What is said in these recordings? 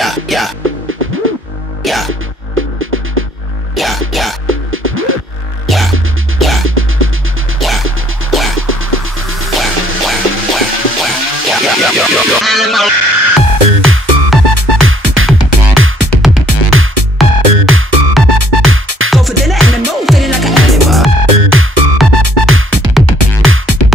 Yeah, yeah. Yeah. Yeah, yeah. Yeah.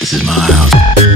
This is my house.